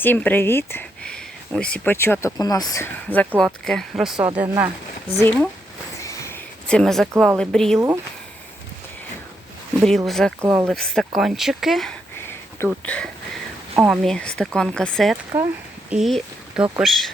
Всім привіт! Ось і початок у нас закладки розсади на зиму. Це ми заклали брілу. Брілу заклали в стаканчики. Тут Омі стакан касетка і також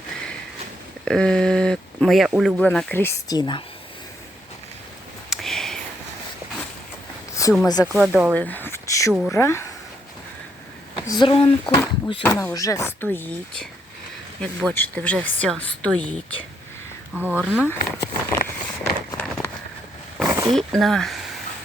е, моя улюблена Крістіна. Цю ми закладали вчора зранку. Ось вона вже стоїть. Як бачите, вже все стоїть гарно. І на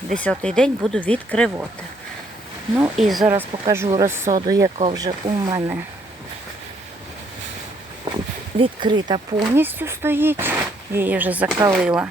10-й день буду відкривати. Ну і зараз покажу розсаду, яка вже у мене відкрита повністю стоїть. Я її вже закалила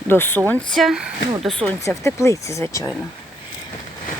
до сонця. Ну, до сонця в теплиці, звичайно.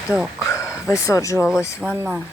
Так, висаджувалась вона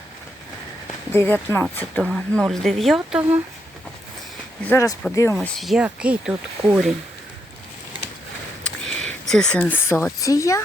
19.09. І зараз подивимось, який тут корінь. Це сенсація.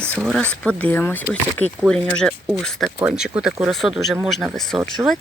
Зараз подивимось. Ось такий корінь вже у стакончику. Таку розсаду вже можна висаджувати.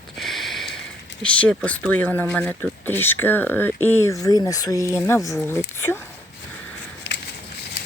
Ще постоє вона в мене тут трішки е, і винесу її на вулицю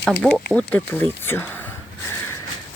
або у теплицю.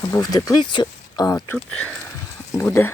Або в теплицю, а тут буде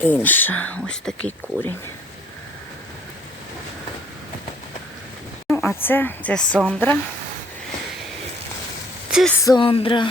інша. Ось такий корінь. Ну, а це, це Сондра. Це Сондра.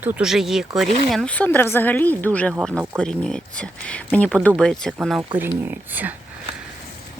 Тут уже є коріння. Ну, Сондра взагалі дуже гарно укорінюється. Мені подобається, як вона укорінюється.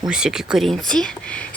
Ось які корінці.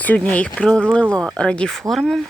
Сьогодні їх пролило радіформом,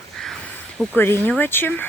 укорінювачем.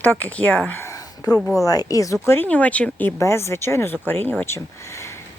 Так як я пробувала і з укорінювачем, і без, звичайно, з укорінювачем,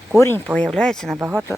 корінь появляється набагато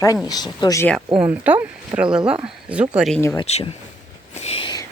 раніше. Тож я он там пролила з укорінювачем.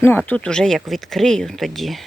Ну, а тут уже як відкрию, тоді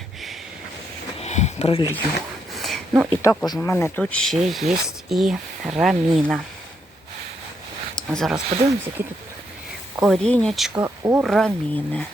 пролью. Ну і також у мене тут ще є і раміна. Зараз подивимося, які тут корінечко у раміни.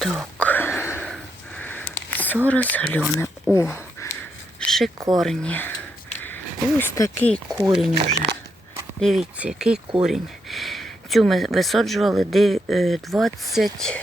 Так. Зараз глянемо. О, шикарні. Ось такий корінь вже. Дивіться, який корінь. Цю ми висаджували е, 20.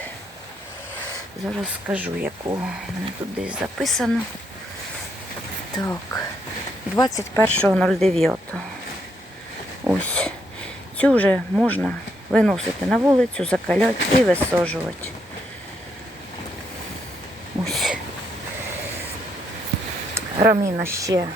Зараз скажу, яку. У мене тут десь записано. Так, 21.09. Ось. Цю вже можна виносити на вулицю, закаляти і висаджувати. Ось. Раміна ще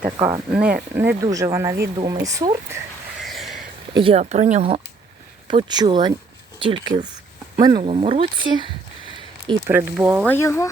така не, не дуже вона відомий сорт. Я про нього почула тільки в минулому році і придбала його.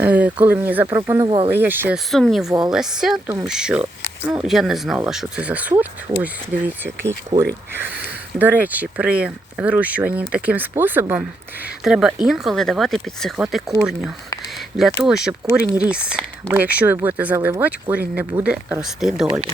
Е, Коли мені запропонували, я ще сумнівалася, тому що ну, я не знала, що це за сорт. Ось, дивіться, який корінь. До речі, при вирощуванні таким способом треба інколи давати підсихати корню. Для того, щоб корінь ріс. Бо якщо ви будете заливати, корінь не буде рости долі.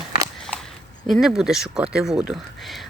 Він не буде шукати воду.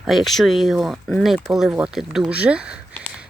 А якщо його не поливати дуже,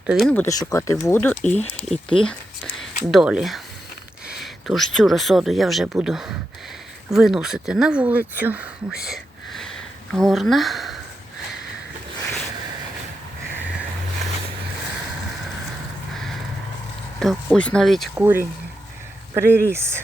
то він буде шукати воду і йти долі. Тож цю розсаду я вже буду виносити на вулицю. Ось горна. Так, ось навіть корінь приріс.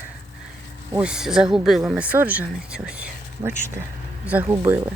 Ось загубили ми саджанець. Ось, бачите, загубили.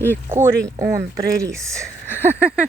І корінь он приріс.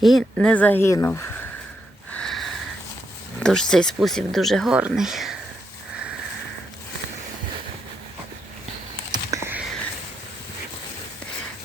І не загинув. Тож цей спосіб дуже гарний.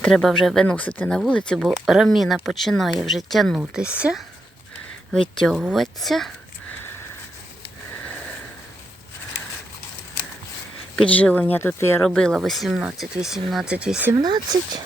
Треба вже виносити на вулицю, бо раміна починає вже тягнутися, витягуватися. Підживлення тут я робила 18, 18, 18,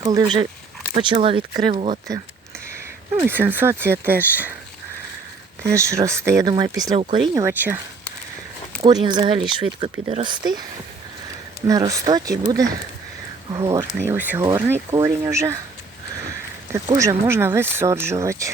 коли вже почала відкривати. Ну і сенсація теж, теж росте. Я думаю, після укорінювача корінь взагалі швидко піде рости, наростать і буде горний. Ось горний корінь уже. Таку вже можна висаджувати.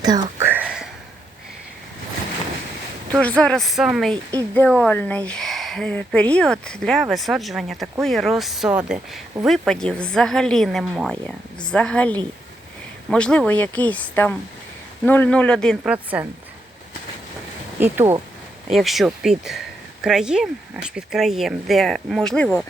Так. Тож зараз самий ідеальний е, період для висаджування такої розсади. Випадів взагалі немає. Взагалі. Можливо, якийсь там 0,01%. І то, якщо під краєм, аж під краєм, де можливо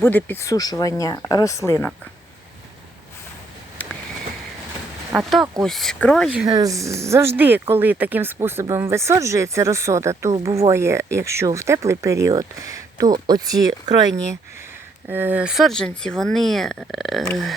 буде підсушування рослинок. А так ось край е, завжди, коли таким способом висаджується розсода, то буває, якщо в теплий період, то оці крайні е, саджанці, вони е,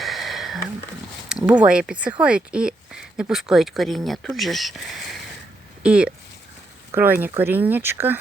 буває підсихають і не пускають коріння. Тут же ж і крайні коріннячка,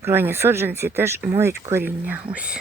крайні саджанці теж мають коріння. Ось.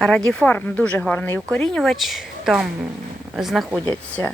Радіфарм дуже гарний укорінювач. Там знаходяться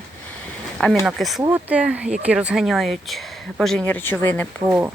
амінокислоти, які розганяють поживні речовини по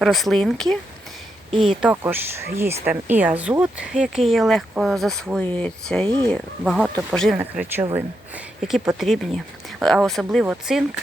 рослинки. І також є там і азот, який легко засвоюється, і багато поживних речовин, які потрібні, а особливо цинк,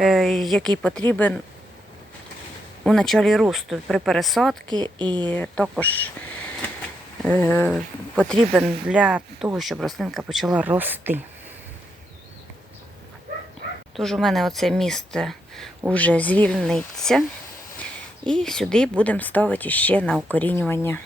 е, який потрібен у началі росту при пересадці, і також потрібен для того, щоб рослинка почала рости. Тож у мене оце місце вже звільниться. І сюди будемо ставити ще на укорінювання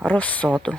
розсоду.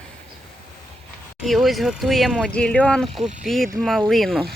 І ось готуємо ділянку під малину.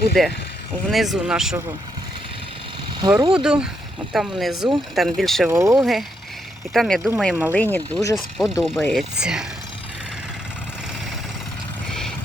Буде внизу нашого городу, там внизу, там більше вологи. І там, я думаю, малині дуже сподобається.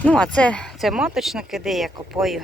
Ну, а це, це маточники, де я копаю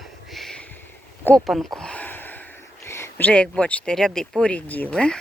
копанку. Вже, як бачите, ряди поріділи,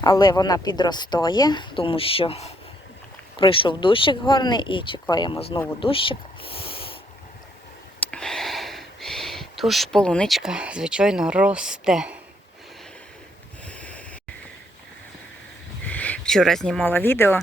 але вона підростає, тому що пройшов дощик гарний і чекаємо знову дощик. Тож полуничка, звичайно, росте. Вчора знімала відео,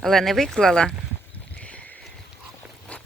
але не виклала.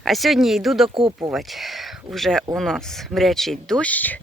А сьогодні йду докопувати. Уже у нас мрячий дощ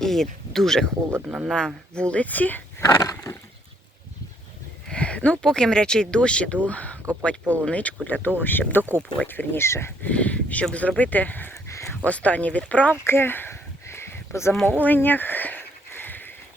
і дуже холодно на вулиці. Ну, поки мрячий дощ, іду копати полуничку для того, щоб докопувати вірніше, щоб зробити останні відправки по замовленнях.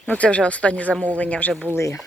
Ну, це вже останні замовлення вже були. Е,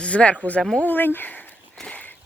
Зверху замовлень.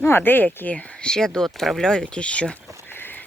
Ну, а деякі ще доотправляю ті, що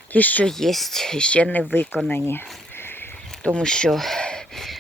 ті, що є, ще не виконані. Тому що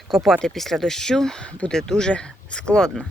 копати після дощу буде дуже складно.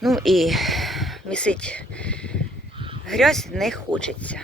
Ну і місить грязь не хочеться.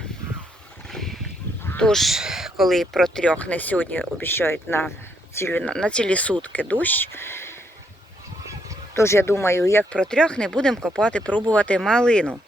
Тож, коли протрьохне сьогодні обіцяють на цілі, на цілі сутки дощ, тож я думаю, як протрьохне, будемо копати, пробувати малину.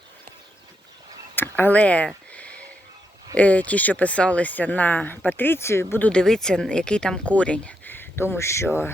Але е, ті, що писалися на Патрицію, буду дивитися, який там корінь. Тому що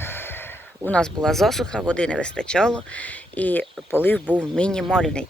у нас була засуха, води не вистачало і полив був мінімальний.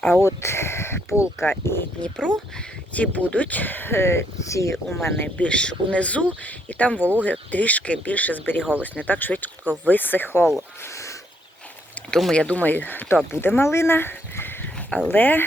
А от Полка і Дніпро, ці будуть, е, ці у мене більш унизу, і там вологи трішки більше зберігалось, не так швидко висихало. Тому я думаю, то буде малина, але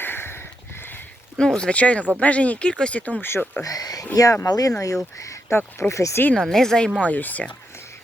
Ну, звичайно, в обмеженій кількості, тому що е, я малиною так професійно не займаюся.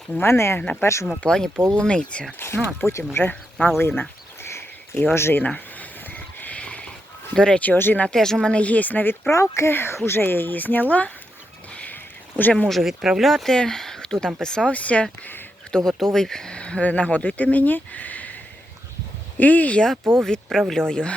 У мене на першому плані полуниця, ну а потім вже малина і ожина. До речі, ожина теж у мене є на відправки, вже я її зняла. Вже можу відправляти. Хто там писався, хто готовий, е, нагодуйте мені. І я повідправляю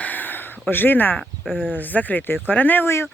ожина е, з закритою кореневою,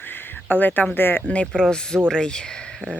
але там, де непрозорий, е,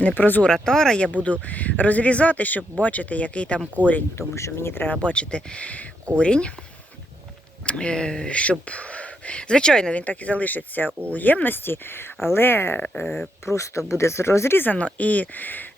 непрозора тара, я буду розрізати, щоб бачити, який там корінь, тому що мені треба бачити корінь, щоб. Звичайно, він так і залишиться у ємності, але е, просто буде розрізано і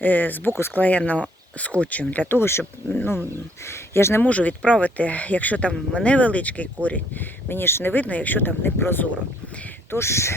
е, збоку склеєно скотчем для того, щоб ну, я ж не можу відправити, якщо там невеличкий корінь, мені ж не видно, якщо там не прозоро. Тож,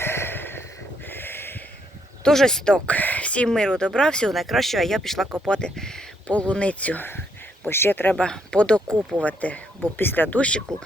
тож ось так. Всім миру добра, всього найкращого, а я пішла копати полуницю, бо ще треба подокопувати, бо після дощику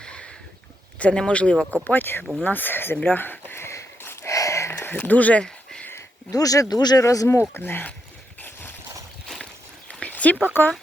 це неможливо копати, бо в нас земля дуже, дуже, дуже розмокне. Всім пока!